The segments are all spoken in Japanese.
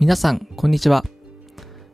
皆さん、こんにちは。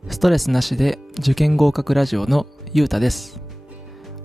ストレスなしで受験合格ラジオのゆうたです。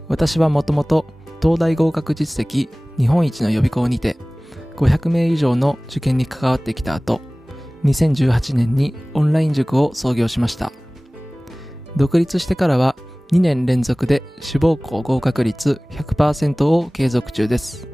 私はもともと東大合格実績日本一の予備校にて500名以上の受験に関わってきた後、2018年にオンライン塾を創業しました。独立してからは2年連続で志望校合格率100%を継続中です。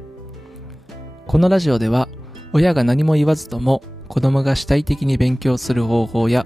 このラジオでは親が何も言わずとも子供が主体的に勉強する方法や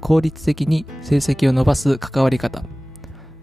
効率的に成績を伸ばす関わり方、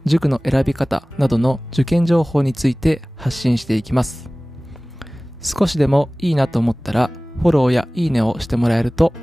塾の選び方などの受験情報について発信していきます。少しでもいいなと思ったらフォローやいいねをしてもらえると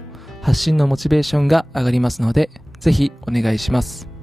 発信のモチベーションが上がりますのでぜひお願いします。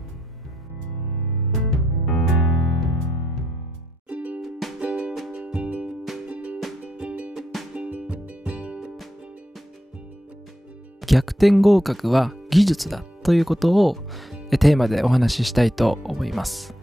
逆転合格は技術だということをテーマでお話ししたいと思います、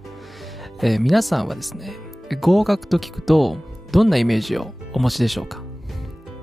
えー皆さんはですね合格と聞くとどんなイメージをお持ちでしょうか？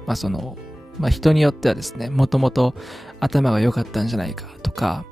まあその、まあ、人によってはですねもともと頭が良かったんじゃないかとか、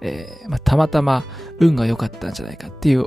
えーまあ、たまたま運が良かったんじゃないかっていう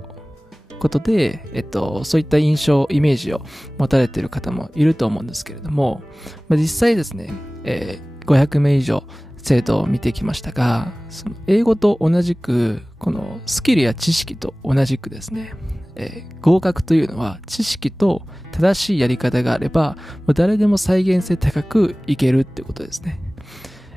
ことで、えっと、そういった印象、イメージを持たれている方もいると思うんですけれども、まあ、実際ですね、えー500名以上生徒を見てきましたが、その英語と同じく、このスキルや知識と同じくですね、えー合格というのは知識と正しいやり方があれば、もう誰でも再現性高くいけるってことですね。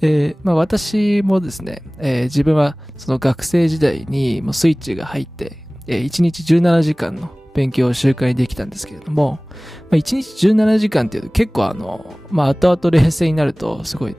えーまあ、私もですね、えー自分はその学生時代にもうスイッチが入って、え1日17時間の勉強を習慣にできたんですけれども、まあ、1日17時間っていうと結構あの、まあ、後々冷静になるとすごい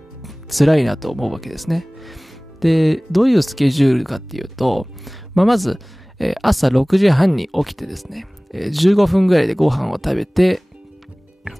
辛いなと思うわけですね。で、どういうスケジュールかっていうと、まあ、まず、えー朝6時半に起きてですね、えー15分ぐらいでご飯を食べて、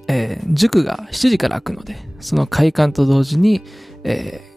えー塾が7時から開くので、その開館と同時に、えー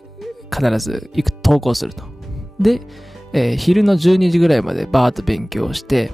必ず行く、登校すると。で、えー昼の12時ぐらいまでバーッと勉強して、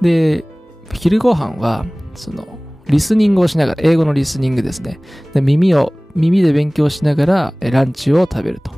で、昼ご飯は、その、リスニングをしながら、英語のリスニングですね。で耳を、耳で勉強しながら、ランチを食べると。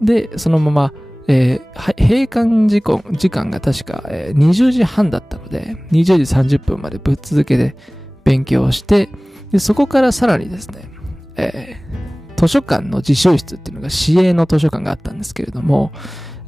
で、そのまま、えー閉館時間時間が確か、えー20時半だったので、20時30分までぶっ続けで勉強をして、で、そこからさらにですね、えー図書館の自習室っていうのが市営の図書館があったんですけれども、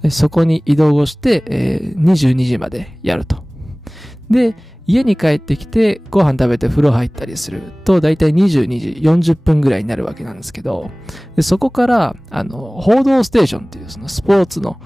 そこに移動をして、えー22時までやると。で、家に帰ってきてご飯食べて風呂入ったりすると、だいたい22時40分ぐらいになるわけなんですけど、でそこから、あの、報道ステーションっていうそのスポーツの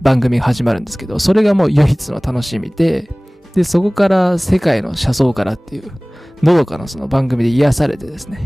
番組が始まるんですけど、それがもう唯一の楽しみで、で、そこから世界の車窓からっていう、のどかなその番組で癒されてですね。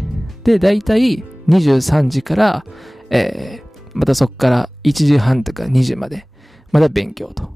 で、だいたい23時から、えーまたそこから1時半とか2時まで、まだ勉強と。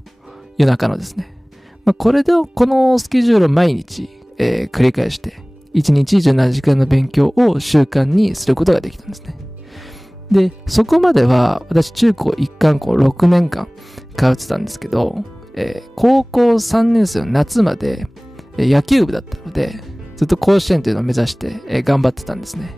夜中のですね。まあ、これで、このスケジュールを毎日、えー繰り返して、1日17時間の勉強を習慣にすることができたんですね。で、そこまでは、私、中高一貫校6年間通ってたんですけど、えー高校3年生の夏まで、野球部だったので、ずっと甲子園というのを目指して、えー頑張ってたんですね。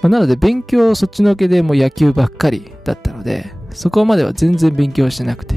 まあなので、勉強そっちのけでもう野球ばっかりだったので、そこまでは全然勉強してなくて、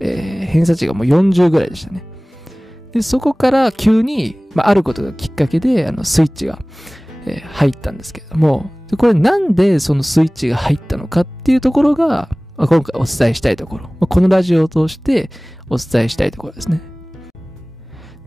えー偏差値がもう40ぐらいでしたね。で、そこから急に、まあ、あることがきっかけで、あの、スイッチが、えー入ったんですけれども、でこれなんでそのスイッチが入ったのかっていうところが、まあ今回お伝えしたいところ、まあこのラジオを通してお伝えしたいところですね。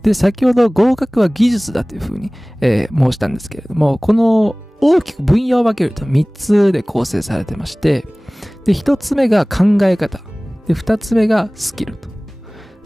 で、先ほど合格は技術だというふうに、えー申したんですけれども、この大きく分野を分けると3つで構成されてまして、で、1つ目が考え方。で、2つ目がスキルと。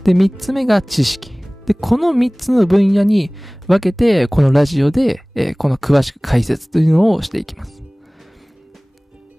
で、3つ目が知識。で、この3つの分野に分けて、このラジオで、えーこの詳しく解説というのをしていきます。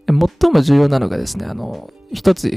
最も重要なのがですね、あの、一つ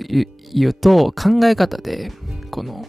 言うと、考え方で、この、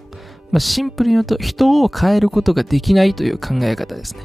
まあ、シンプルに言うと、人を変えることができないという考え方ですね。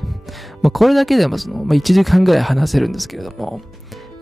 まあ、これだけでもその、まあ、1時間ぐらい話せるんですけれども、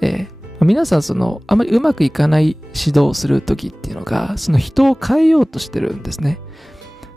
えー皆さんその、あまりうまくいかない指導をするときっていうのが、その人を変えようとしてるんですね。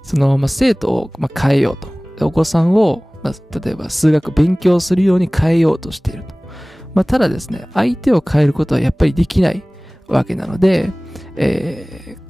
その、まあ、生徒を、まあ、変えようと。お子さんを、まあ、例えば数学勉強するように変えようとしていると。まあ、ただですね、相手を変えることはやっぱりできないわけなので、えー、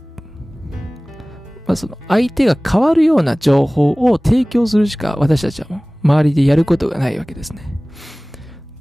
まあ、その相手が変わるような情報を提供するしか私たちはもう周りでやることがないわけですね。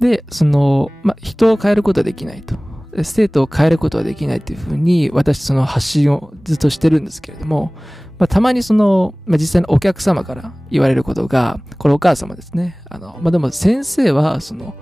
で、その、まあ、人を変えることはできないと。生徒を変えることはできないというふうに、私その発信をずっとしてるんですけれども、まあ、たまにその、まあ、実際のお客様から言われることが、これお母様ですね。あの、まあ、でも先生は、その、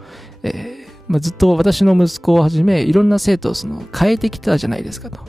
えー、まあ、ずっと私の息子をはじめ、いろんな生徒をその変えてきたじゃないですかと。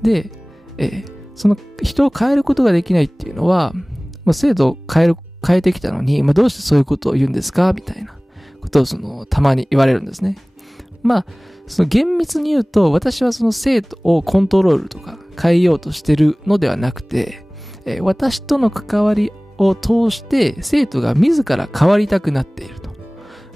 で、えー、その人を変えることができないっていうのは、まあ、生徒を変える、変えてきたのに、まあ、どうしてそういうことを言うんですか？みたいなことをその、たまに言われるんですね。まあ、その厳密に言うと、私はその生徒をコントロールとか変えようとしてるのではなくて、え、私との関わりを通して生徒が自ら変わりたくなっていると。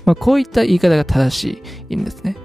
まあ、こういった言い方が正しいんですね。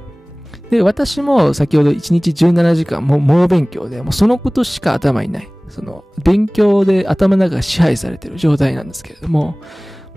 で、私も先ほど1日17時間も猛勉強で、もうそのことしか頭にない。その、勉強で頭の中が支配されている状態なんですけれども、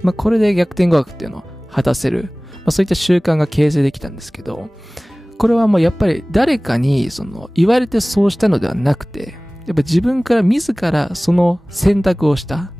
まあ、これで逆転語学っていうのを果たせる、まあ、そういった習慣が形成できたんですけど、これはもうやっぱり誰かにその言われてそうしたのではなくて、やっぱ自分から自らその選択をした、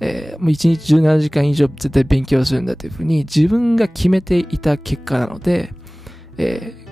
えー、もう1日17時間以上絶対勉強するんだというふうに自分が決めていた結果なので、えー、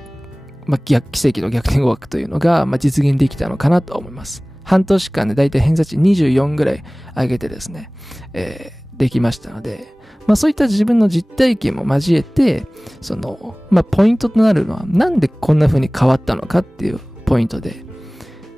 まあ、奇跡の逆転語学というのが、まあ、実現できたのかなと思います。半年間でだいたい偏差値24ぐらい上げてですね、えー、できましたので、まあそういった自分の実体験も交えて、その、まあポイントとなるのは、なんでこんな風に変わったのかっていうポイントで、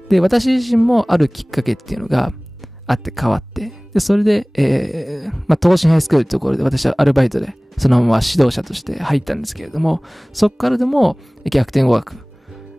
で、私自身もあるきっかけっていうのがあって変わって、で、それで、えー、まあ、東進ハイスクールというところで私はアルバイトでそのまま指導者として入ったんですけれども、そこからでも逆転語学、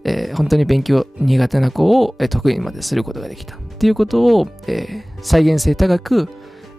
えー、本当に勉強苦手な子を得意まですることができたっていうことを、えー、再現性高く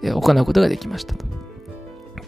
行うことができましたと。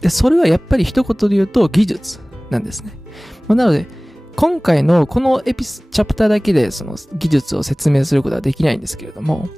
で、それはやっぱり一言で言うと技術なんですね。なので、今回のこのエピス、チャプターだけでその技術を説明することはできないんですけれども、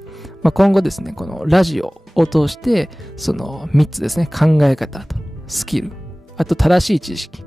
まあ、今後ですね、このラジオを通して、その3つですね、考え方とスキル、あと正しい知識。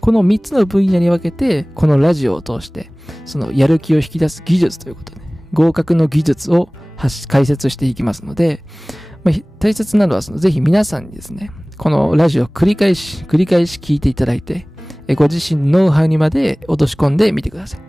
この3つの分野に分けて、このラジオを通して、そのやる気を引き出す技術ということで、合格の技術を解説していきますので、まあ、大切なのはその、ぜひ皆さんにですね、このラジオを繰り返し、繰り返し聞いていただいて、ご自身のノウハウにまで落とし込んでみてください。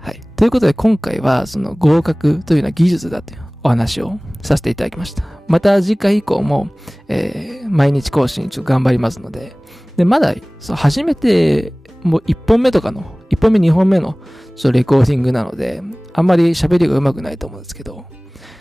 はい。ということで今回はその合格というような技術だというお話をさせていただきました。また次回以降も、えー、毎日更新ちょっと頑張りますので、で、まだ、そう、初めて、もう1本目とかの、1本目2本目の、ちょレコーディングなので、あんまり喋りが上手くないと思うんですけど、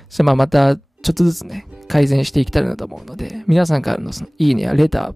そまあまた、ちょっとずつね、改善していきたいなと思うので、皆さんからのそのいいねやレター、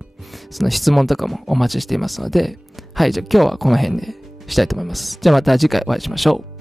その質問とかもお待ちしていますので、はい、じゃあ今日はこの辺でしたいと思います。じゃあまた次回お会いしましょう。